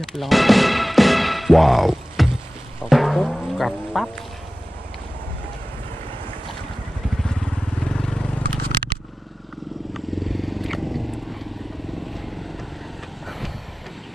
เรียบร้อย Wow. ตกปุ๊บกลับปั๊บ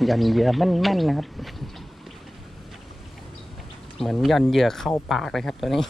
หย่อนเหยื่อแม่นๆนะครับ เหมือนหย่อนเหยื่อเข้าปากเลยครับตัวนี้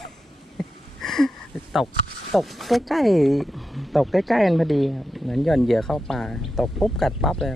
ตกตกใกล้ๆตกใกล้ๆกันพอดีครับเหมือนหย่อนเหยื่อเข้าปากตกปุ๊บกัดปั๊บเลย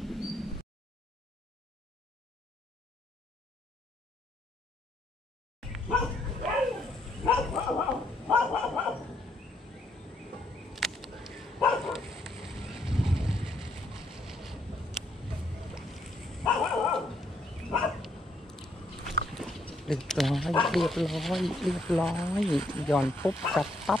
เรียบร้อยเรียบร้อยเรียบร้อยหย่อนปุ๊บกัดปั๊บ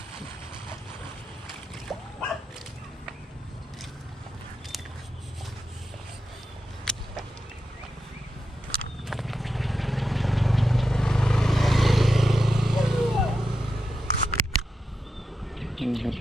นี่ครับ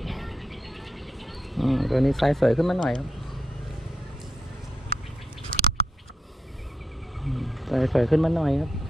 อืมตัวนี้ไซส์สวยขึ้นมาหน่อยครับไซส์สวยขึ้นมาหน่อยครับ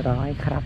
เรียบร้อยครับ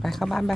ไปเข้าบ้านไป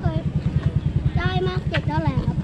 เคย ได้มากสุดเท่าไหร่ครับ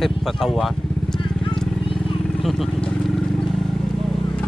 สิบกว่าตัว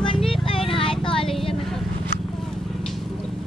วันที่ไปท้ายซอยเลยใช่ไหมครับ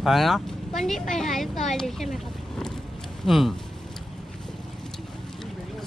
อะไรเนาะวันที่ไปท้ายซอยเลยใช่ไหมครับ อืม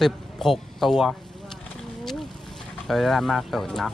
สิบหกตัวโอ้เคยได้มากสุดนะ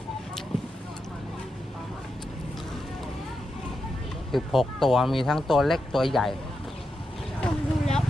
สิบหกตัวมีทั้งตัวเล็กตัวใหญ่ ผมดูแล้ว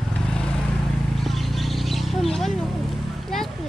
ผมก็รู้แล้วคื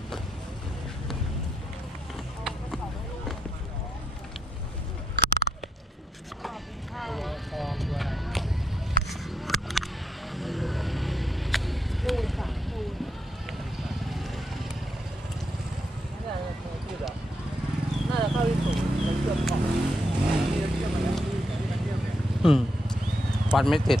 ฟันไม่ติด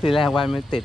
ทีแรกวันไม่ติด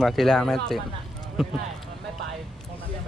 วันทีแรกไม่ติด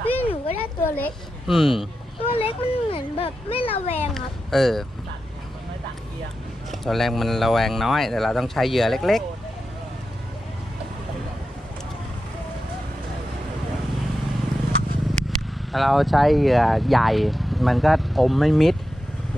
พี่หนูก็ได้ตัวเล็ก อืม ตัวเล็กมันเหมือนแบบไม่ระแวงครับ เออ ตัวแรกมันระแวงน้อย แต่เราต้องใช้เหยื่อเล็ก ถ้าเราใช้เหยื่อใหญ่ มันก็อมไม่มิด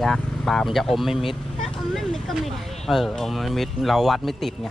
นะปลามันจะอมไม่มิด ถ้าเอาไม่มีก็ไม่ได้ เออ อมไม่มิด เราวัดไม่ติดไง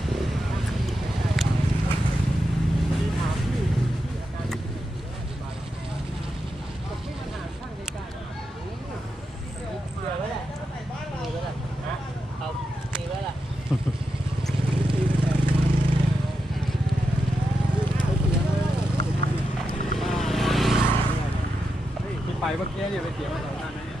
ที่ไปเมื่อกี้เนี่ยไปเสียมาสองพันนะเนี่ย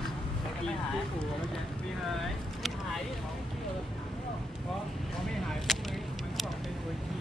ไม่หายปู่เมื่อกี้ไม่หายไม่หายเพราะพอไม่หายปุ๊บมันมันก็บอกเป็นตัวขี้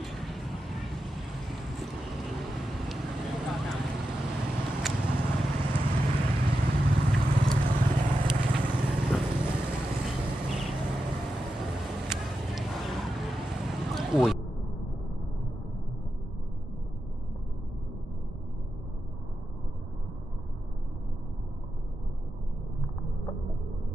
อุ้ย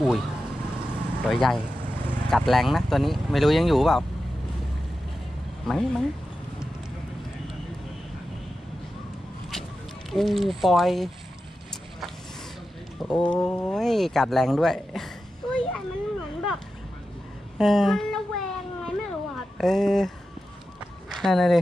อุ้ยตัวใหญ่ กัดแรงนะตัวนี้ไม่รู้ยังอยู่เปล่าไหมไหมอู้ปล่อย โอ้ย กัดแรงด้วยตัวใหญ่มันเหมือนแบบเออมันระแวงไงไม่รู้อะครับเออนั่นน่ะดิ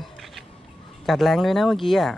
กัดแรงด้วยนะเมื่อกี้อะ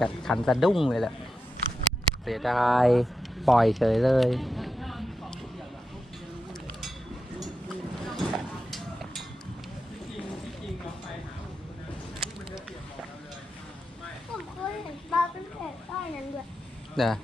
กัดขันสะดุ้งเลยแหละเสียดาย ปล่อยเฉยเลย ผมเคยเห็นปลาเป็นแผลใต้นั้นด้วยเนอะ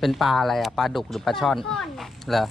เป็นปลาอะไรอะ ปลาดุกหรือปลาช่อนช่อนเนี่ยเหรอ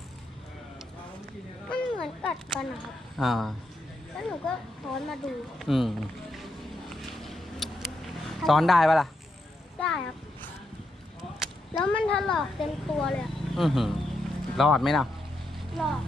มันเหมือนกัดกันนะครับ อ่า แล้วหนูก็ช้อนมาดูอืม ซ้อนได้ปะล่ะ ได้ครับ แล้วมันถลอกเต็มตัวเลยอะอือหือรอดไหมเนาะหลอก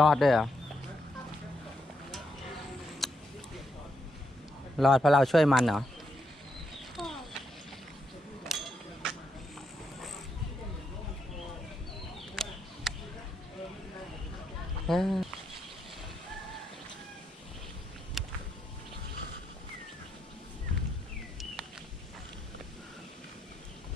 รอดด้วยเหรอ รอดเพราะเราช่วยมันเหรอ ก็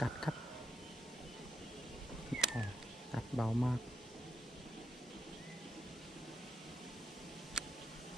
กัดครับกัดเบามาก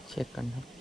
เช็ดกันครับ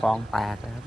ฟองแตกครับ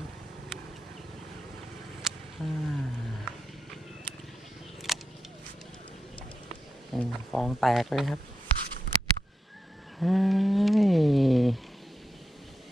ฟองแตกเลยครับ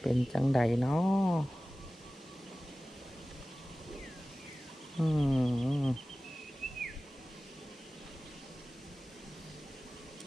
เป็นจังใดเนาะอืม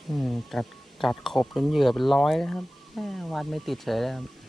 อืมกัดกัดขบจนเหยื่อเป็นร้อยเลยครับ วัดไม่ติดเฉยเลยครับ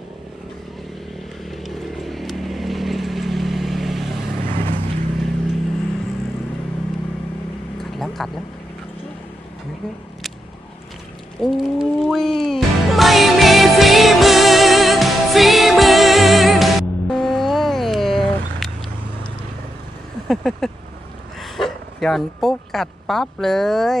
หย่อนปุ๊บกัดปั๊บเลย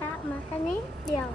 ตะมาแค่นี้เดียว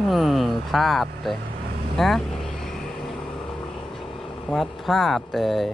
อืมพลาดเลยนะ วัดพลาดเลย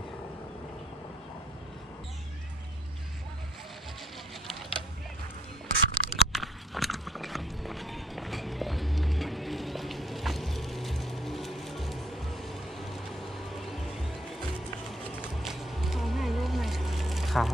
ครับ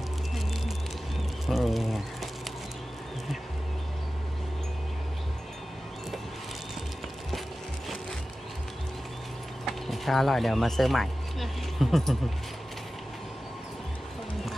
นี่ถ้าอร่อยเดี๋ยวมาซื้อใหม่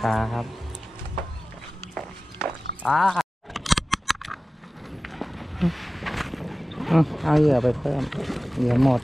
ครับอ่าเอาเหยื่อไปเพิ่มเหยื่อหมด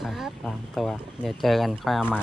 ครับ สาม ตัว เดี๋ยวเจอกันค่อยเอามา